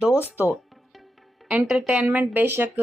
ਦੋਸਤੋ ਐਂਟਰਟੇਨਮੈਂਟ ਬੇਸ਼ੱਕ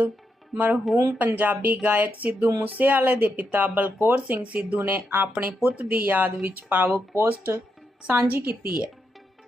ਮਰਹੂਮ ਪੰਜਾਬੀ ਗਾਇਕ ਸਿੱਧੂ ਮੂਸੇਵਾਲੇ ਦੇ ਪਿਤਾ ਬਲਕੌਰ ਸਿੰਘ ਸਿੱਧੂ ਨੇ ਆਪਣੇ ਪੁੱਤ ਦੀ ਯਾਦ ਵਿੱਚ ਭਾਵੁਕ ਪੋਸਟ ਸਾਂਝੀ ਕੀਤੀ ਹੈ।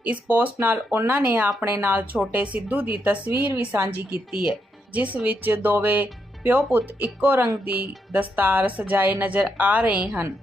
ਇਸ ਪੋਸਟ ਨਾਲ ਉਹਨਾਂ ਨੇ ਆਪਣੇ ਨਾਲ ਛੋਟੇ ਸਿੱਧੂ ਦੀ ਤਸਵੀਰ ਵੀ ਸਾਂਝੀ ਕੀਤੀ ਹੈ, ਜਿਸ ਵਿੱਚ ਦੋਵੇਂ ਪਿਓ ਪੁੱਤ ਇੱਕੋ ਰੰਗ ਦੀ ਦਸਤਾਰ ਸਜਾਏ ਨਜ਼ਰ ਆ ਰਹੇ ਹਨ।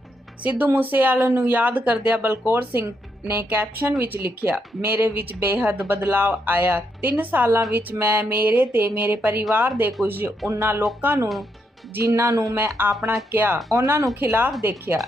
ਸਿੱਧੂ ਮੂਸੇਵਾਲੇ ਨੂੰ ਯਾਦ ਕਰਦਿਆਂ ਬਲਕੌਰ ਸਿੰਘ ਨੇ ਕੈਪਸ਼ਨ ਵਿੱਚ ਲਿਖਿਆ, ਮੇਰੇ ਵਿੱਚ ਬੇਹੱਦ ਬਦਲਾਅ ਆਇਆ। 3 ਸਾਲਾਂ ਵਿੱਚ ਮੈਂ ਮੇਰੇ ਤੇ ਮੇਰੇ ਪਰਿਵਾਰ ਦੇ ਕੁਝ ਉਹਨਾਂ ਲੋਕਾਂ ਨੂੰ, ਜਿਨ੍ਹਾਂ ਨੂੰ ਮੈਂ ਆਪਣਾ ਕਿਹਾ, ਉਹਨਾਂ ਨੂੰ ਖਿਲਾਫ ਦੇਖਿਆ।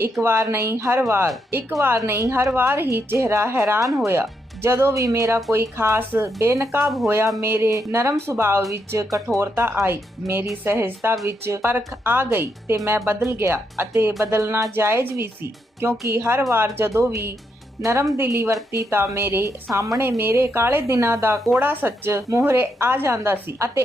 ਇੱਕ ਵਾਰ ਨਹੀਂ, ਹਰ ਵਾਰ, ਇੱਕ ਵਾਰ ਨਹੀਂ, ਹਰ ਵਾਰ ਹੀ ਚਿਹਰਾ ਹੈਰਾਨ ਹੋਇਆ। ਜਦੋਂ ਵੀ ਮੇਰਾ ਕੋਈ ਖਾਸ ਬੇਨਕਾਬ ਹੋਇਆ, ਮੇਰੇ ਨਰਮ ਸੁਭਾਅ ਵਿੱਚ ਕਠੋਰਤਾ ਆਈ, ਮੇਰੀ ਸਹਿਜਤਾ ਵਿੱਚ ਪਰਖ ਆ ਗਈ ਤੇ ਮੈਂ ਬਦਲ ਗਿਆ ਅਤੇ ਬਦਲਣਾ ਜਾਇਜ਼ ਵੀ ਸੀ, ਕਿਉਂਕਿ ਹਰ ਵਾਰ ਜਦੋਂ ਵੀ ਨਰਮ ਦਿਲੀ ਵਰਤੀ ਤਾਂ ਮੇਰੇ ਸਾਹਮਣੇ ਮੇਰੇ ਕਾਲੇ ਦਿਨਾਂ ਦਾ ਕੋੜਾ ਸੱਚ ਮੋਹਰੇ ਆ ਜਾਂਦਾ ਸੀ ਅਤੇ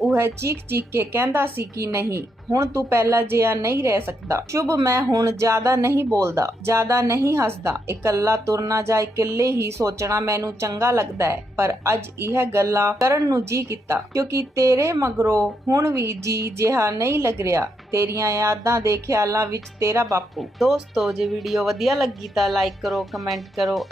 ਉਹ ਚੀਕ ਚੀਖ ਕੇ ਕਹਿੰਦਾ ਸੀ ਕਿ ਨਹੀਂ ਹੁਣ ਤੂੰ ਪਹਿਲਾਂ ਜਿਹਾ ਨਹੀਂ ਰਹਿ ਸਕਦਾ। ਸ਼ੁਭ, ਮੈਂ ਹੁਣ ਜ਼ਿਆਦਾ ਨਹੀਂ ਬੋਲਦਾ, ਜ਼ਿਆਦਾ ਨਹੀਂ ਹੱਸਦਾ। ਇਕੱਲਾ ਤੁਰਨਾ ਜਾਂ ਇਕੱਲੇ ਹੀ ਸੋਚਣਾ ਮੈਨੂੰ ਚੰਗਾ ਲੱਗਦਾ ਹੈ, ਪਰ ਅੱਜ ਇਹ ਗੱਲਾਂ ਕਰਨ ਨੂੰ ਜੀ ਕੀਤਾ, ਕਿਉਂਕਿ ਤੇਰੇ ਮਗਰੋਂ ਹੁਣ ਵੀ ਜੀ ਜਿਹਾ ਨਹੀਂ ਲੱਗ ਰਿਹਾ। ਤੇਰੀਆਂ ਯਾਦਾਂ ਦੇ ਖਿਆਲਾਂ ਵਿੱਚ ਤੇਰਾ ਬਾਪੂ। ਦੋਸਤੋ, ਜੇ ਵੀਡੀਓ ਵਧੀਆ ਲੱਗੀ ਤਾਂ ਲਾਈਕ ਕਰੋ, ਕਮੈਂਟ ਕਰੋ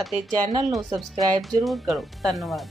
ਅਤੇ ਚੈਨਲ ਨੂੰ ਸਬਸਕ੍ਰਾਈਬ ਜ਼ਰੂਰ ਕਰੋ। ਧੰਨਵਾਦ।